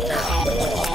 Oh,